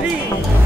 Sim.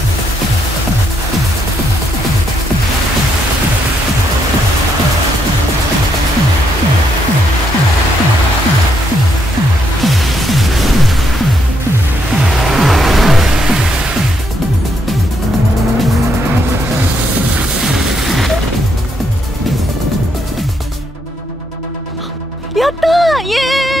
やったイエーイ